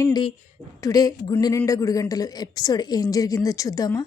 అండి టుడే గుండె నిండా గుడిగంటలు ఎపిసోడ్ ఏం జరిగిందో చూద్దామా?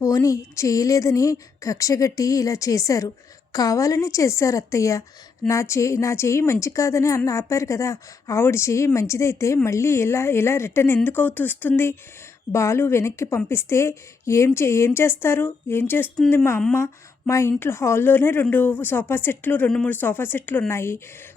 పోనీ చేయలేదని కక్షగట్టి ఇలా చేశారు. కావాలని చేశారు అత్తయ్య. నా చేయి నా చేయి మంచి కాదని అన్న ఆపారు కదా. ఆవిడ చేయి మంచిదైతే మళ్ళీ ఇలా ఇలా రిటర్న్ ఎందుకు అవుతుంది బాలు వెనక్కి పంపిస్తే ఏం చే ఏం చేస్తారు? ఏం చేస్తుంది మా అమ్మ? మా ఇంట్లో హాల్లోనే రెండు సోఫా సెట్లు రెండు మూడు సోఫా సెట్లు ఉన్నాయి.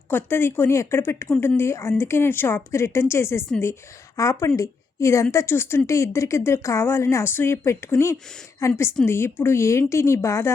కొత్తది కొని ఎక్కడ పెట్టుకుంటుంది? అందుకే నేను షాప్కి రిటర్న్ చేసేసింది. ఆపండి. ఇదంతా చూస్తుంటే ఇద్దరికిద్దరు కావాలని అసూయ పెట్టుకుని అనిపిస్తుంది. ఇప్పుడు ఏంటి నీ బాధ?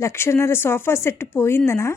లక్షన్నర సోఫా సెట్ పోయిందనా?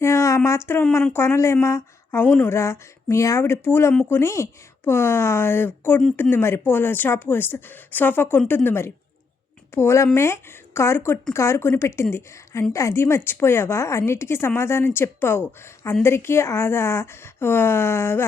ఆ మాత్రం మనం కొనలేమా? అవునురా మీ ఆవిడ పూలు అమ్ముకుని కొంటుంది మరి. పూల షాప్కి సోఫా కొంటుంది మరి. పూలమ్మే కారు కొట్టి కారు కొనిపెట్టింది. అంటే అది మర్చిపోయావా? అన్నిటికీ సమాధానం చెప్పావు. అందరికీ ఆదా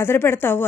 అదర పెడతావు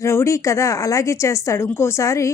రౌడీ కదా అలాగే చేస్తాడు. ఇంకోసారి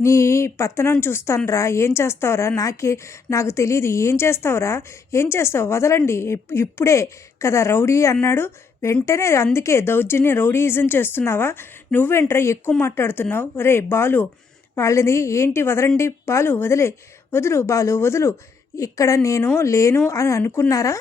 నీ పత్తనం చూస్తానురా ఏం చేస్తావురా? నాకే నాకు తెలియదు ఏం చేస్తావురా? ఏం చేస్తావు? వదలండి. ఇప్పుడే కదా రౌడీ అన్నాడు. వెంటనే అందుకే దౌర్జన్యం రౌడీయిజం చేస్తున్నావా? నువ్వేంట్రా ఎక్కువ మాట్లాడుతున్నావు? రే బాలు వాళ్ళది ఏంటి వదలండి? బాలు వదిలే వదులు బాలు వదులు. ఇక్కడ నేను లేను అని అనుకున్నారా?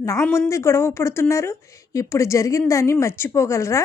నా ముందు గొడవ పడుతున్నారు? ఇప్పుడు జరిగిన దాన్ని మర్చిపోగలరా?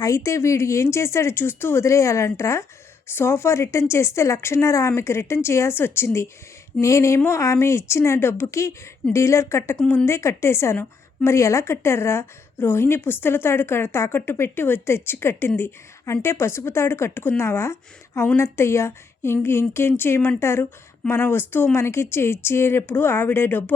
అయితే వీడు ఏం చేస్తాడు చూస్తూ వదిలేయాలంట్రా. సోఫా రిటర్న్ చేస్తే లక్షన్నర ఆమెకి రిటర్న్ చేయాల్సి వచ్చింది. నేనేమో ఆమె ఇచ్చిన డబ్బుకి డీలర్ కట్టకముందే కట్టేశాను. మరి ఎలా కట్టారా రోహిణి పుస్తల తాడు తాకట్టు పెట్టి తెచ్చి కట్టింది. అంటే పసుపు తాడు కట్టుకున్నావా? అవునత్తయ్య ఇంక ఇంకేం చేయమంటారు? మన వస్తువు మనకి ఇచ్చేటప్పుడు ఆవిడ డబ్బు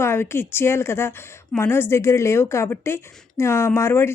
ఆవిడకి ఇచ్చేయాలి కదా. మనోజ్ దగ్గర లేవు కాబట్టి మార్వాడి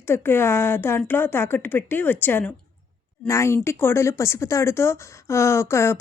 దాంట్లో తాకట్టు పెట్టి వచ్చాను. నా ఇంటి కోడలు పసుపు తాడుతో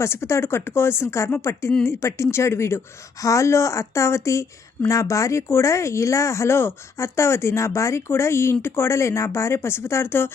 పసుపు తాడు కట్టుకోవాల్సిన కర్మ పట్టి పట్టించాడు వీడు. హాల్లో అత్తావతి నా భార్య కూడా ఇలా హలో అత్తావతి నా భార్య కూడా ఈ ఇంటి కోడలే. నా భార్య పసుపుతాడుతో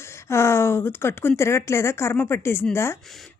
కట్టుకుని తిరగట్లేదా? కర్మ పట్టేసిందా?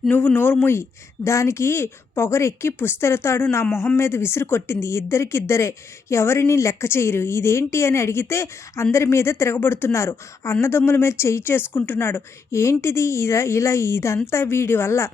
నువ్వు నోరు దానికి పొగరెక్కి పుస్తలతాడు నా మొహం మీద విసురు కొట్టింది ఇద్దరికిద్దరే. ఎవరిని లెక్క చేయరు. ఇదేంటి అని అడిగితే అందరి మీద తిరగబడుతున్నారు. అన్నదమ్ముల మీద చేయి చేసుకుంటున్నాడు. ఏంటిది ఇలా ఇలా ఇదంతా వీడి వల్ల?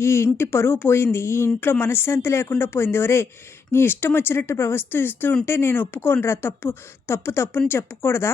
ఈ ఇంటి పరువు పోయింది. ఈ ఇంట్లో మనశ్శాంతి లేకుండా పోయింది. ఒరే నీ ఇష్టం వచ్చినట్టు ప్రవర్తిస్తూ ఉంటే నేను ఒప్పుకోనురా. తప్పు తప్పు తప్పుని చెప్పకూడదా?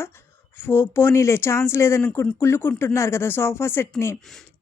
ఫో పోనీలే ఛాన్స్ లేదని కుళ్ళుకుంటున్నారు కదా సోఫా సెట్ని.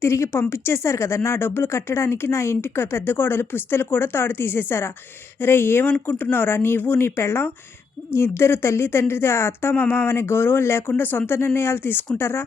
తిరిగి పంపించేశారు కదా నా డబ్బులు కట్టడానికి నా ఇంటి పెద్ద గోడలు పుస్తలు కూడా తాడు తీసేశారా? రే ఏమనుకుంటున్నావురా? నీవు నీ పెళ్ళం ఇద్దరు తల్లి తండ్రి అత్త మామ అనే గౌరవం లేకుండా సొంత నిర్ణయాలు తీసుకుంటారా?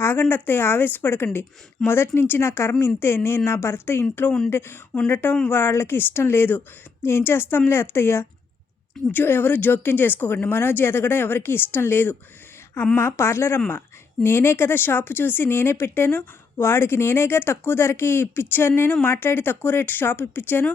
ఆగండి అత్తయ్య ఆవేశపడకండి. మొదటి నుంచి నా కర్మ ఇంతే. నేను నా భర్త ఇంట్లో ఉండే ఉండటం వాళ్ళకి ఇష్టం లేదు. ఏం చేస్తాంలే అత్తయ్య? జో ఎవరు జోక్యం చేసుకోకండి. మనోజ్ ఎదగడం ఎవరికి ఇష్టం లేదు. అమ్మ పార్లర్ అమ్మ నేనే కదా షాపు చూసి నేనే పెట్టాను? వాడికి నేనేగా తక్కువ ధరకి ఇప్పించాను నేను? మాట్లాడి తక్కువ రేటు షాప్ ఇప్పించాను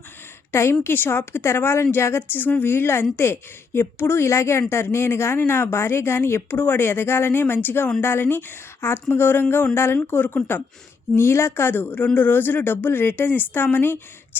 టైంకి షాప్కి తెరవాలని జాగ్రత్త తీసుకుని వీళ్ళు అంతే. ఎప్పుడూ ఇలాగే అంటారు. నేను కానీ నా భార్య కానీ ఎప్పుడు వాడు ఎదగాలనే మంచిగా ఉండాలని ఆత్మగౌరవంగా ఉండాలని కోరుకుంటాం. నీలా కాదు రెండు రోజులు డబ్బులు రిటర్న్ ఇస్తామని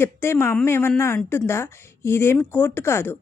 చెప్తే మా అమ్మ ఏమన్నా అంటుందా? ఇదేమి కోర్టు కాదు.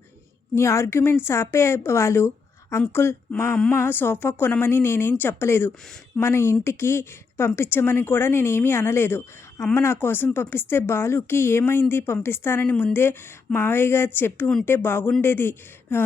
నీ ఆర్గ్యుమెంట్స్ ఆపే వాళ్ళు. అంకుల్ మా అమ్మ సోఫా కొనమని నేనేం చెప్పలేదు. మన ఇంటికి పంపించమని కూడా నేనేమీ అనలేదు. అమ్మ నా కోసం పంపిస్తే బాలుకి ఏమైంది? పంపిస్తానని ముందే మావయ్య గారు చెప్పి ఉంటే బాగుండేది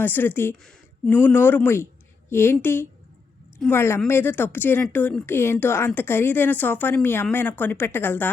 శృతి. నువ్వు నోరు మొయ్. ఏంటి? వాళ్ళ అమ్మ ఏదో తప్పు చేయనట్టు ఏంతో అంత ఖరీదైన సోఫాని మీ అమ్మాయినా కొనిపెట్టగలదా?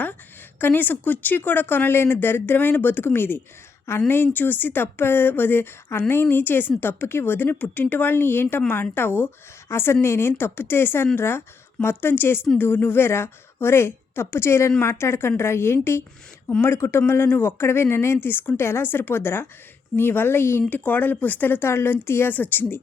కనీసం కుర్చీ కూడా కొనలేని దరిద్రమైన బతుకు మీది. అన్నయ్యని చూసి తప్ప వది అన్నయ్యని చేసిన తప్పుకి వదిన పుట్టింటి వాళ్ళని ఏంటమ్మా అంటావు? అసలు నేనేం తప్పు చేశానురా? మొత్తం చేసింది నువ్వేరా? ఒరే తప్పు చేయాలని మాట్లాడకండిరా. ఏంటి? ఉమ్మడి కుటుంబంలో నువ్వు ఒక్కడవే నిర్ణయం తీసుకుంటే ఎలా సరిపోద్దరా? నీ వల్ల ఈ ఇంటి కోడలు పుస్తల తాడులోంచి తీయాల్సి వచ్చింది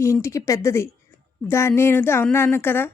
ఈ ఇంటికి పెద్దది. దా నేను ఉన్నాను కదా?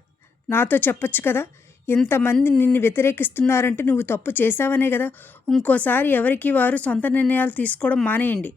నాతో చెప్పొచ్చు కదా? ఇంతమంది నిన్ను వ్యతిరేకిస్తున్నారంటే నువ్వు తప్పు చేశావనే కదా? ఇంకోసారి ఎవరికి వారు సొంత నిర్ణయాలు తీసుకోవడం మానేయండి.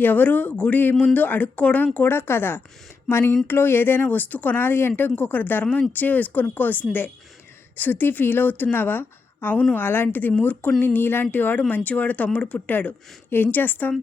ఎవరు గుడి ముందు అడుక్కోవడం కూడా కదా? మన ఇంట్లో ఏదైనా వస్తువు కొనాలి అంటే ఇంకొకరు ధర్మం ఇచ్చే కొనుక్కోవాల్సిందే. శృతి ఫీల్ అవుతున్నావా? అవును అలాంటిది మూర్ఖుణ్ణి నీలాంటి వాడు మంచివాడు తమ్ముడు పుట్టాడు. ఏం చేస్తాం?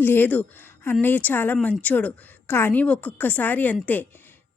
లేదు అన్నయ్య చాలా మంచోడు కానీ ఒక్కొక్కసారి అంతే.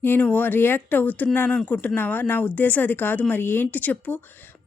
నేను రియాక్ట్ అవుతున్నాను అనుకుంటున్నావా? నా ఉద్దేశం అది కాదు మరి ఏంటి చెప్పు?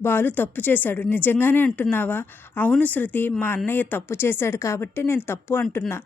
బాలు తప్పు చేశాడు. నిజంగానే అంటున్నావా? అవును శృతి మా అన్నయ్య తప్పు చేశాడు కాబట్టి నేను తప్పు అంటున్నా.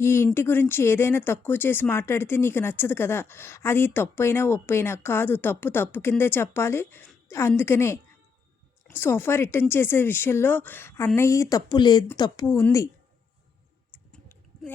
ఈ ఇంటి గురించి ఏదైనా తక్కువ చేసి మాట్లాడితే నీకు నచ్చదు కదా? అది తప్పైనా ఒప్పైనా కాదు తప్పు తప్పు కిందే చెప్పాలి. అందుకనే సోఫా రిటర్న్ చేసే విషయంలో అన్నయ్య తప్పు లేదు తప్పు ఉంది.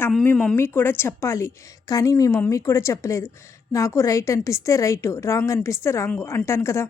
మీ మమ్మీ కూడా చెప్పాలి కానీ మీ మమ్మీ కూడా చెప్పలేదు. నాకు రైట్ అనిపిస్తే రైట్ రాంగ్ అనిపిస్తే రాంగ్ అంటాను కదా.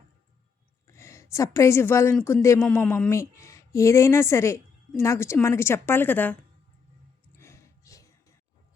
సర్ప్రైజ్ ఇవ్వాలనుకుందేమో మా మమ్మీ. ఏదైనా సరే నాకు మనకి చెప్పాలి కదా.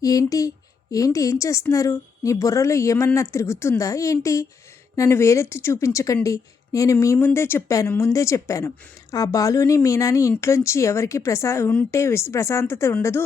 ఏంటి ఏంటి ఏం చేస్తున్నారు? నీ బుర్రలో ఏమన్నా తిరుగుతుందా? ఏంటి? నన్ను వేలెత్తి చూపించకండి. నేను మీ ముందే చెప్పాను ముందే చెప్పాను. ఆ బాలుని మీనాని ఇంట్లోంచి ఎవరికి ప్రసా ఉంటే ప్రశాంతత ఉండదు.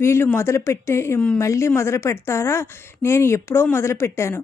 వీళ్ళు మొదలు పెట్టి మళ్ళీ మొదలు పెడతారా? నేను ఎప్పుడో మొదలు పెట్టాను.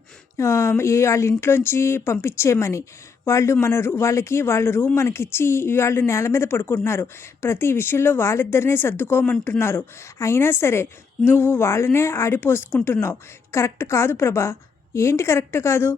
వాళ్ళ ఇంట్లోంచి పంపించేయమని. వాళ్ళు మన వాళ్ళకి వాళ్ళ రూమ్ మనకిచ్చి వాళ్ళు నేల మీద పడుకుంటున్నారు. ప్రతి విషయంలో వాళ్ళిద్దరినే సర్దుకోమంటున్నారు. అయినా సరే నువ్వు వాళ్ళనే ఆడిపోసుకుంటున్నావు. కరెక్ట్ కాదు ప్రభా. ఏంటి కరెక్ట్ కాదు?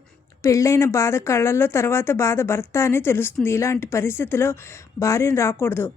పెళ్ళైన బాధ కళ్ళల్లో తర్వాత బాధ భర్త అని తెలుస్తుంది. ఇలాంటి పరిస్థితిలో భార్యను రాకూడదు.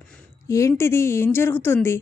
ఏంటిది? ఏం జరుగుతుంది?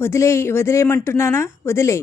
వదిలే వదిలేయమంటున్నానా? వదిలే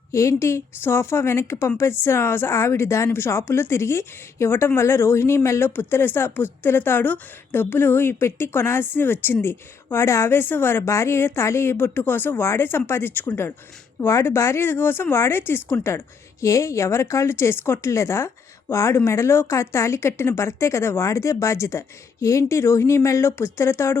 ఏంటి? సోఫా వెనక్కి పంపించిన ఆవిడ దాని షాపులో తిరిగి ఇవ్వటం వల్ల రోహిణి మెల్లో పుత్తల పుత్తలతాడు డబ్బులు పెట్టి కొనాల్సి వచ్చింది. వాడి ఆవేశం వారి భార్య తాళి బొట్టు కోసం వాడే సంపాదించుకుంటాడు. వాడు భార్య కోసం వాడే తీసుకుంటాడు. ఏ? ఎవరి కాళ్ళు చేసుకోవట్లేదా? వాడు మెడలో తాళి కట్టిన భర్తే కదా వాడిదే బాధ్యత. ఏంటి రోహిణి మెడలో పుస్తలతాడు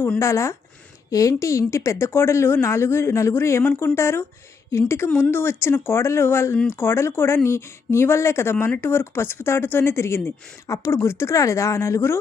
ఉండాలా? ఏంటి ఇంటి పెద్ద కోడలు నాలుగు నలుగురు ఏమనుకుంటారు? ఇంటికి ముందు వచ్చిన కోడలు వాళ్ళ కోడలు కూడా నీ నీ వల్లే కదా మొన్నటి వరకు పసుపు తాడుతోనే తిరిగింది. అప్పుడు గుర్తుకు రాలేదా ఆ నలుగురు?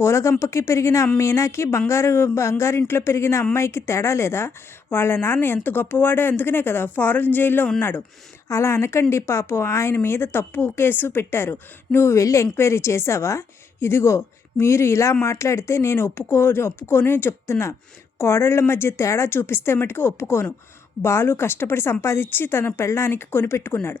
పూలగంపకి పెరిగిన మీనాకి బంగారు బంగారింట్లో పెరిగిన అమ్మాయికి తేడా లేదా? వాళ్ళ నాన్న ఎంత గొప్పవాడో అందుకనే కదా ఫారెన్ జైల్లో ఉన్నాడు. అలా అనకండి పాపం ఆయన మీద తప్పు కేసు పెట్టారు. నువ్వు వెళ్ళి ఎంక్వైరీ చేసావా ఇదిగో మీరు ఇలా మాట్లాడితే నేను ఒప్పుకో ఒప్పుకొని చెప్తున్నా. కోడళ్ళ మధ్య తేడా చూపిస్తే మటుకు ఒప్పుకోను. బాలు కష్టపడి సంపాదించి తన పెళ్ళానికి కొనిపెట్టుకున్నాడు.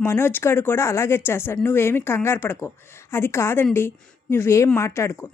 మనోజ్ గారు కూడా అలాగే చేస్తాడు నువ్వేమి కంగారు పడకో. అది కాదండి నువ్వేం మాట్లాడుకో.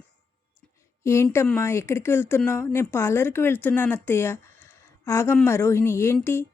ఏంటమ్మా ఎక్కడికి వెళ్తున్నావు? నేను పార్లర్కి వెళ్తున్నాను అత్తయ్య ఆగమ్మ రోహిణి ఏంటి?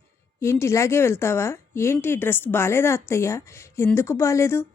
ఏంటి ఇలాగే వెళ్తావా? ఏంటి డ్రెస్ బాగాలేదా అత్తయ్య? ఎందుకు బాగాలేదు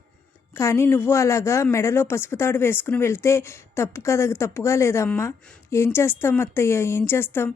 కానీ నువ్వు అలాగా మెడలో పసుపు తాడు వేసుకుని వెళ్తే తప్పు కదా తప్పుగా లేదమ్మా. ఏం చేస్తాం అత్తయ్య? ఏం చేస్తాం?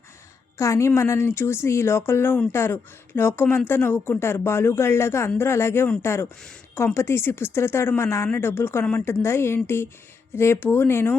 కానీ మనల్ని చూసి ఈ లోకంలో ఉంటారు. లోకమంతా నవ్వుకుంటారు. బాలుగాళ్ళగా అందరూ అలాగే ఉంటారు. కొంప తీసి పుస్తలతాడు మా నాన్న డబ్బులు కొనమంటుందా ఏంటి? రేపు నేను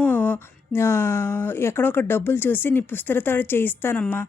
ఎక్కడో ఒక డబ్బులు చూసి నీ పుస్తలతాడు చేయిస్తానమ్మా.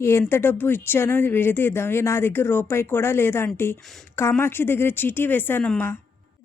ఎంత డబ్బు ఇచ్చానో విడదీద్దాం. నా దగ్గర రూపాయి కూడా లేదా ఆంటీ? కామాక్షి దగ్గర చీటీ వేశానమ్మా.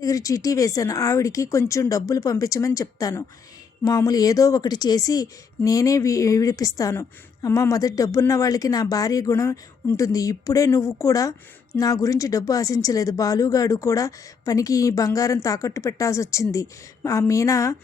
దగ్గర చీటీ వేశాను. ఆవిడికి కొంచెం డబ్బులు పంపించమని చెప్తాను. మామూలు ఏదో ఒకటి చేసి నేనే విడిపిస్తాను. అమ్మ మొదటి డబ్బున్న వాళ్ళకి నా భార్య గుణం ఉంటుంది. ఇప్పుడే నువ్వు కూడా నా గురించి డబ్బు ఆశించలేదు. బాలుగాడు కూడా పనికి ఈ బంగారం తాకట్టు పెట్టాల్సి వచ్చింది ఆ మీనా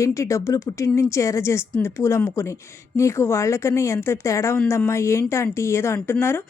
ఏంటి డబ్బులు పుట్టింటి నుంచి ఎర్రజేస్తుంది పూలమ్ముకుని? నీకు వాళ్ళకన్నా ఎంత తేడా ఉందమ్మా? ఏంటి ఆంటీ ఏదో అంటున్నారు?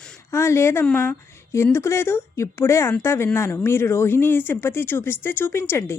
లేదమ్మా. ఎందుకు లేదు? ఇప్పుడే అంతా విన్నాను. మీరు రోహిణి సింపతి చూపిస్తే చూపించండి.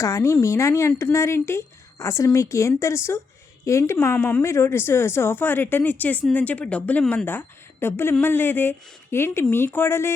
కానీ మీనాని అంటున్నారేంటి? అసలు మీకేం తెలుసు? ఏంటి మా మమ్మీ రో సోఫా రిటర్న్ ఇచ్చేసిందని చెప్పి డబ్బులు ఇమ్మందా డబ్బులు ఇమ్మలేదే ఏంటి మీ కోడలే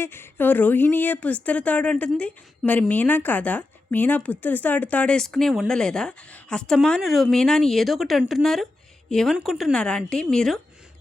రోహిణియే పుస్తరతాడు అంటుంది? మరి మీనా కాదా? మీనా పుత్తూరు తాడు తాడేసుకునే ఉండలేదా? అస్తమాను మీనాని ఏదో ఒకటి అంటున్నారు. ఏమనుకుంటున్నారా ఆంటీ మీరు?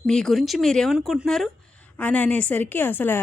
మీ గురించి మీరేమనుకుంటున్నారు? అని అనేసరికి అసలు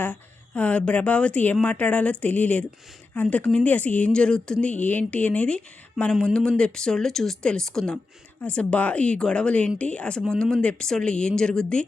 ప్రభావతి ఏం మాట్లాడాలో తెలియలేదు. అంతకుమింది అసలు ఏం జరుగుతుంది ఏంటి అనేది మనం ముందు ముందు ఎపిసోడ్లో చూసి తెలుసుకుందాం. అసలు బా ఈ గొడవలు ఏంటి అసలు ముందు ముందు ఎపిసోడ్లో ఏం జరుగుద్ది?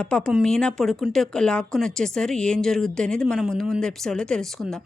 పాపం మీనా పడుకుంటే లాక్కుని వచ్చేసారు ఏం జరుగుద్ది అనేది మనం ముందు ముందు ఎపిసోడ్లో తెలుసుకుందాం.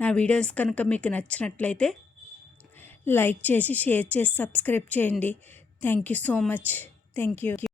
నా వీడియోస్ కనుక మీకు నచ్చినట్లయితే లైక్ చేసి షేర్ చేసి సబ్స్క్రైబ్ చేయండి. Thank you so much. Thank you.